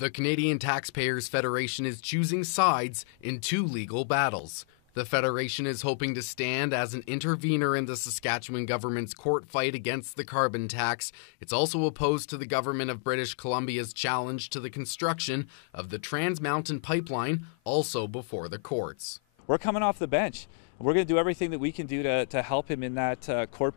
The Canadian Taxpayers Federation is choosing sides in two legal battles. The Federation is hoping to stand as an intervener in the Saskatchewan government's court fight against the carbon tax. It's also opposed to the government of British Columbia's challenge to the construction of the Trans Mountain Pipeline, also before the courts. We're coming off the bench. We're going to do everything that we can do to, to help him in that uh, court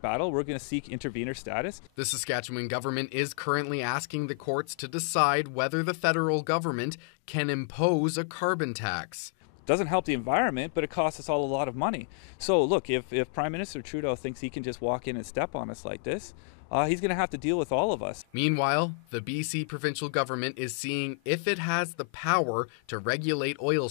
battle. We're going to seek intervener status. The Saskatchewan government is currently asking the courts to decide whether the federal government can impose a carbon tax doesn't help the environment, but it costs us all a lot of money. So, look, if, if Prime Minister Trudeau thinks he can just walk in and step on us like this, uh, he's going to have to deal with all of us. Meanwhile, the BC provincial government is seeing if it has the power to regulate oil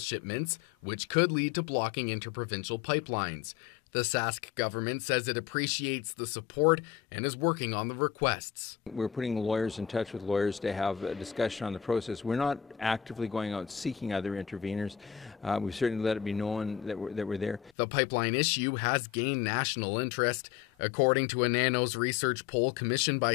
shipments, which could lead to blocking interprovincial pipelines. The Sask government says it appreciates the support and is working on the requests. We're putting lawyers in touch with lawyers to have a discussion on the process. We're not actively going out seeking other interveners. Uh, we certainly let it be known that we're, that we're there. The pipeline issue has gained national interest. According to a Nanos research poll commissioned by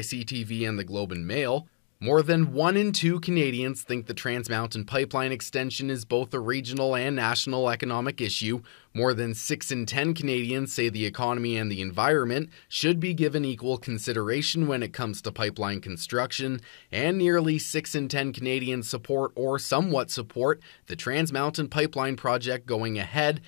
CTV and the Globe and Mail, more than one in two Canadians think the Trans Mountain Pipeline extension is both a regional and national economic issue. More than six in ten Canadians say the economy and the environment should be given equal consideration when it comes to pipeline construction. And nearly six in ten Canadians support or somewhat support the Trans Mountain Pipeline project going ahead,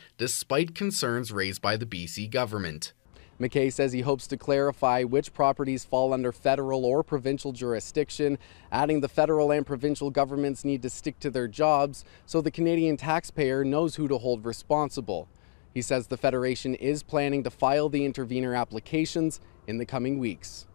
despite concerns raised by the BC government. MacKay says he hopes to clarify which properties fall under federal or provincial jurisdiction, adding the federal and provincial governments need to stick to their jobs so the Canadian taxpayer knows who to hold responsible. He says the Federation is planning to file the intervener applications in the coming weeks.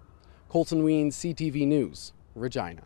Colton Wiens, CTV News, Regina.